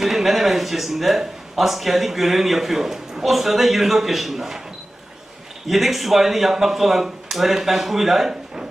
1930 yılında İzmir'in Menemen ilçesinde askerlik görevini yapıyor. O sırada 24 yaşında. Yedek subaylığını yapmakta olan öğretmen Kubilay,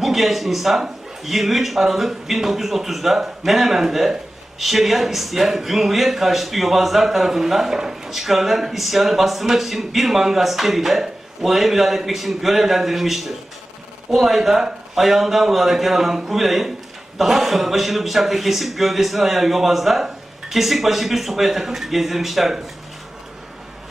bu genç insan 23 Aralık 1930'da Menemen'de şeriat isteyen Cumhuriyet karşıtı yobazlar tarafından çıkarılan isyanı bastırmak için bir manga askeriyle olaya müdahale etmek için görevlendirilmiştir. Olayda ayağından vurarak yaralanan Kubilay'ın daha sonra başını bıçakla kesip gövdesine ayayan yobazlar kesik başı bir sopaya takıp gezdirmişlerdir.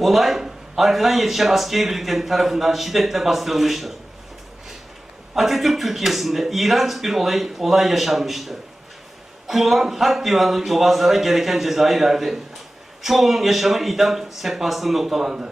Olay arkadan yetişen askeri birliklerin tarafından şiddetle bastırılmıştır. Atatürk Türkiye'sinde iğrenç bir olay, olay yaşanmıştı. Kurulan harp divanı yobazlara gereken cezayı verdi. Çoğunun yaşamı idam sehpasında noktalandı.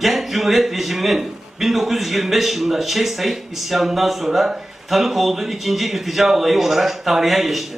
Genç Cumhuriyet rejiminin 1925 yılında Şeyh Said isyanından sonra tanık olduğu ikinci irtica olayı olarak tarihe geçti.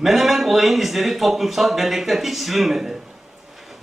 Menemen olayın izleri toplumsal bellekten hiç silinmedi.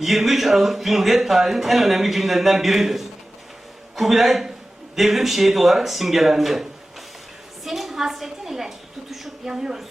23 Aralık Cumhuriyet tarihinin en önemli günlerinden biridir. Kubilay devrim şehidi olarak simgelendi. Senin hasretin ile tutuşup yanıyoruz.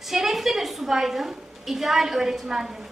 Şerefli bir subaydın, ideal öğretmendin.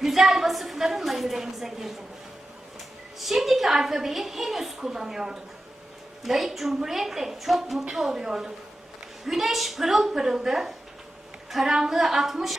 Güzel vasıflarınla yüreğimize girdin. Şimdiki alfabeyi henüz kullanıyorduk. Layık cumhuriyetle çok mutlu oluyorduk. Güneş pırıl pırıldı, karanlığı atmış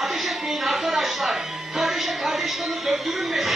Ateş etmeyin arkadaşlar. Kardeşe kardeş kanı döktürülmesin.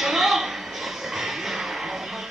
Şanal!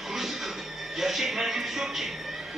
Kuru sıkın. Gerçek mermimiz yok ki.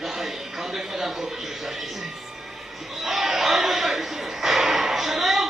Daha iyi. Kan dökmeden korkuturuz herkesi. Almayacaksınız. Şanal!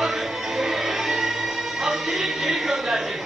Bakın! Askeri geri gönderdim.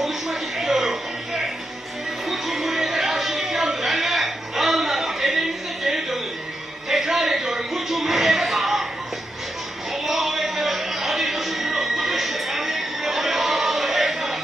Konuşmak istiyorum. Bu cumhuriyete karşı isyandır. Dağılın artık. Evlerinize geri dönün. Tekrar ediyorum. Bu cumhuriyete... Allahu Ekber. Hadi koşun şunu. Tutun işte. Ben de Allahu Ekber.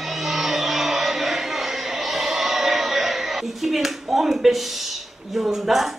2015 yılında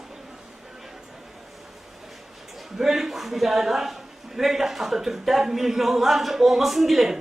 böyle Kubilaylar, böyle Atatürkler milyonlarca olmasını dilerim.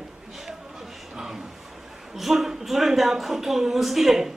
Zul, zulümden kurtulmamızı dilerim.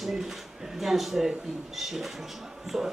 Şimdi gençlere bir şey yapacağım. Sonra.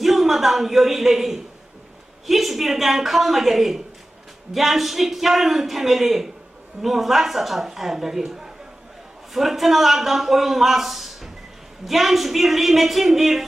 Yılmadan yörileri, hiçbirden kalma geri. Gençlik yarının temeli, nurlar saçar erleri. Fırtınalardan oyulmaz, genç birliği metindir.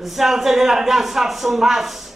Zelzelelerden sarsılmaz,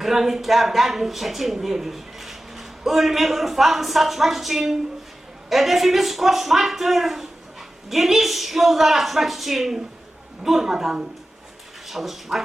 granitlerden çetindir. Ölme ırfan saçmak için hedefimiz koşmaktır. Geniş yollar açmak için durmadan çalışmak